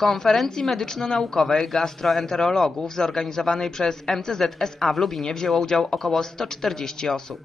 konferencji medyczno-naukowej gastroenterologów zorganizowanej przez MCZSA w Lubinie wzięło udział około 140 osób.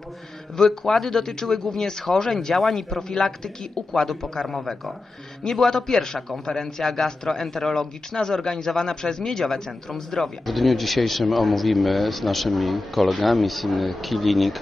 Wykłady dotyczyły głównie schorzeń, działań i profilaktyki układu pokarmowego. Nie była to pierwsza konferencja gastroenterologiczna zorganizowana przez Miedziowe Centrum Zdrowia. W dniu dzisiejszym omówimy z naszymi kolegami z innych klinik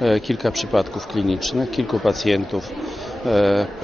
e, kilka przypadków klinicznych, kilku pacjentów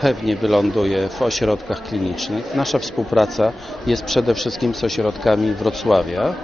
pewnie wyląduje w ośrodkach klinicznych. Nasza współpraca jest przede wszystkim z ośrodkami Wrocławia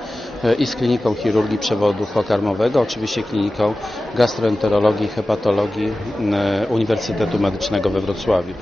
e, i z kliniką chirurgii przewodu pokarmowego, oczywiście kliniką gastroenterologii i hepatologii e, Uniwersytetu Medycznego we Wrocławiu.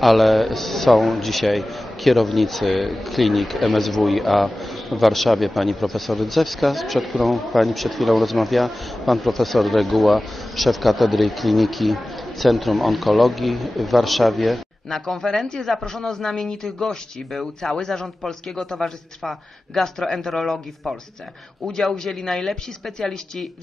Ale są dzisiaj kierownicy klinik MSWiA w Warszawie, pani profesor Rydzewska, przed którą pani przed chwilą rozmawiała, pan profesor Reguła, szef katedry kliniki Centrum Onkologii w Warszawie. Na konferencję zaproszono znamienitych gości. Był cały zarząd Polskiego Towarzystwa Gastroenterologii w Polsce. Udział wzięli najlepsi specjaliści w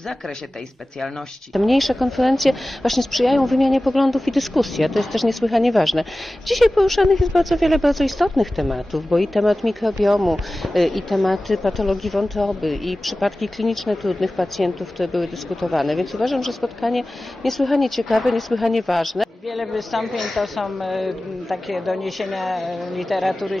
zakresie tej specjalności. Te mniejsze konferencje właśnie sprzyjają wymianie poglądów i dyskusji, a to jest też niesłychanie ważne. Dzisiaj poruszanych jest bardzo wiele bardzo istotnych tematów, bo i temat mikrobiomu, y, i tematy patologii wątroby, i przypadki kliniczne trudnych pacjentów, które były dyskutowane, więc uważam, że spotkanie niesłychanie ciekawe, niesłychanie ważne. Wiele wystąpień to są e, takie doniesienia e, literatury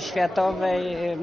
światowej, e,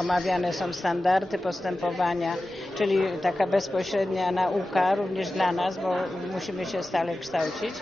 omawiane są standardy postępowania, czyli taka bezpośrednia nauka również dla nas, bo musimy się stale kształcić.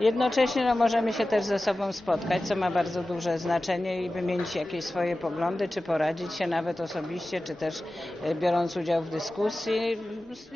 Jednocześnie no, możemy się też ze sobą spotkać, co ma bardzo duże znaczenie i wymienić jakieś swoje poglądy, czy poradzić się nawet osobiście, czy też e, biorąc udział w dyskusji.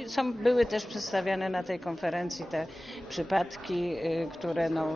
Są, były też przedstawiane na tej konferencji te przypadki, e, które, no,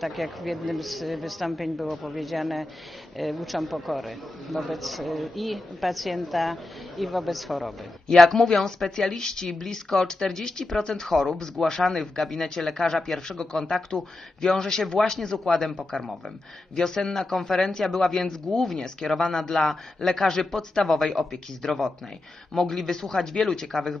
tak jak w jednym z wystąpień było powiedziane, e, uczą pokory wobec i pacjenta, i wobec choroby. Jak mówią specjaliści, blisko 40% chorób zgłaszanych w gabinecie lekarza pierwszego kontaktu wiąże się właśnie z układem pokarmowym. Wiosenna konferencja była więc głównie skierowana dla lekarzy podstawowej opieki zdrowotnej. Mogli wysłuchać wielu ciekawych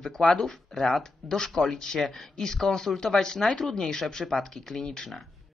wykładów, rad, doszkolić się i skonsultować najtrudniejsze przypadki kliniczne.